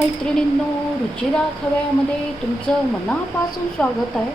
मैत्रिणींनो रुचिरा खव्यामध्ये तुमचं मनापासून स्वागत आहे.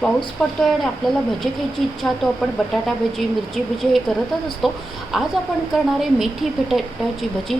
पाऊस पडतो आहे आणि आपल्याला भजी खायची इच्छा तो आपण बटाटा भजी मिरची भजी हे करतच असतो. आज आपण करणारे मेथी बटाट्याची भजी.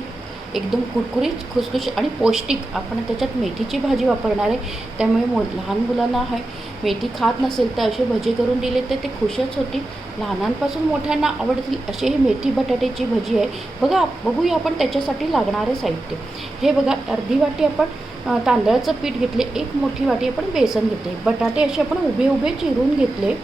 एकदम कुरकुरीत खुसखुशीत आणि पौष्टिक. आपण त्याच्यात मेथीची भाजी वापरणार आहे. त्यामुळे मु लहान मुलांना आहे. मेथी खात नसेल तर असे भजी करून दिले तर ते खुशच होतील. लहानांपासून मोठ्यांना आवडतील अशी ही मेथी बटाट्याची भजी आहे. बघा बघूया आपण त्याच्यासाठी लागणारे साहित्य. हे बघा अर्धी वाटी आपण तांदळाचं पीठ घेतले. एक मोठी वाटी आपण बेसन घेतले. बटाटे असे आपण उभे उभे चिरून घेतले.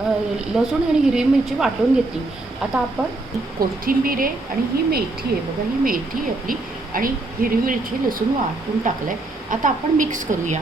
लसूण आणि हिरवी मिरची वाटून घेतली. आता आपण कोथिंबीर आहे आणि ही मेथी आहे. बघा ही मेथी आहे आपली आणि हिरवी मिरची लसूण वाटून टाकलं आहे आता आपण मिक्स करूया.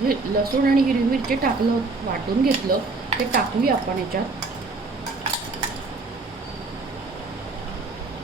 हे लसूण आणि हिरवी मिरची टाकलं वाटून घेतलं ते टाकूया आपण याच्यात.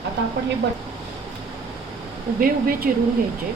आता आपण हे बट उभे उभे चिरून घ्यायचे.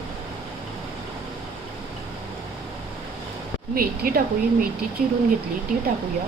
मेथी टाकूया मेथी चिरून घेतली ती टाकूया.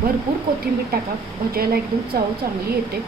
भरपूर कोथिंबीर टाका भजायला एकदम चव चांगली येते.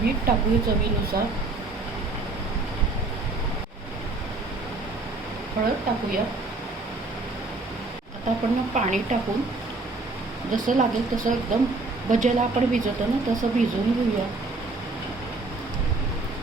मीठ टाकूया चवीनुसार. हळद टाकूया. आता आपण पाणी टाकून जसं लागेल तसं एकदम भज्याला आपण भिजवतो ना तसं भिजवून घेऊया.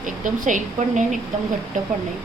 एकदम सैल पण नाही एकदम घट्ट पण नाही.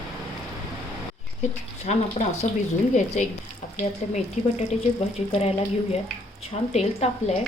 हे छान आपण असं भिजवून घ्यायचं. एक आपल्या आपल्या मेथी बटाट्याची भाजी करायला घेऊया. छान तेल तापलं आहे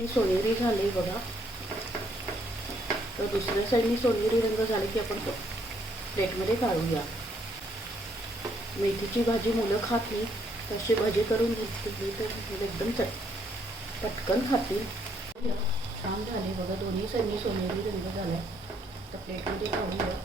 मी सोनेरी झाले बघा. तर दुसऱ्या साईडनी सोनेरी रंग झाले की आपण तो प्लेटमध्ये काढूया. मेथीची भाजी मुलं खात नाही तशी भाजी करून घेतली तर मुलं एकदम चट पटकन खातील. छान झाले बघा दोन्ही साईडनी सोनेरी रंग झाला. तर प्लेटमध्ये काढूया.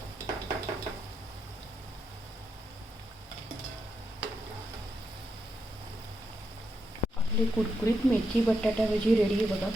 आपली कुरकुरीत मेथी बटाटा भजी रेडी आहे बघा.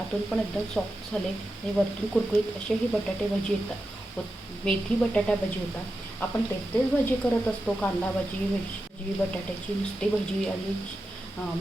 आतून पण एकदम सॉफ्ट झाले. आणि वरतून कुरकुरीत असेही बटाटे भजी येतात. मेथी बटाटा भजी होतात आपण तेच तेच भाजी करत असतो. कांदा भाजी मिरची बटाट्याची नुसती भाजी आणि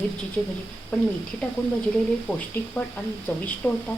मिरचीची भजी. पण मेथी टाकून भाजलेले पौष्टिक पण आणि चविष्ट होतात.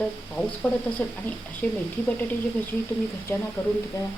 तर पाऊस पडत असेल आणि असे मेथी बटाट्याची भजी तुम्ही घरच्यांना करून द्या.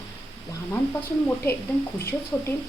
लहानांपासून मोठे एकदम खुशच होतील.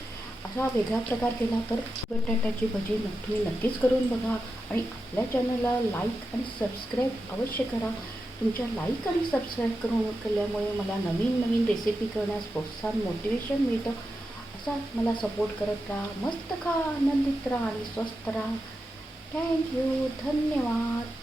असा वेगळा प्रकार केला तर बटाट्याची भजी तुम्ही नक्कीच करून बघा आणि आपल्या चॅनलला लाईक आणि सबस्क्राईब अवश्य करा. तुमच्या लाईक आणि सबस्क्राईब करून केल्यामुळे मला नवीन नवीन रेसिपी करण्यास प्रोत्साहन मोटिवेशन मिळतं. असा मला सपोर्ट करत राहा. मस्त खा आनंदित राहा आणि स्वस्त राहा. थँक्यू धन्यवाद.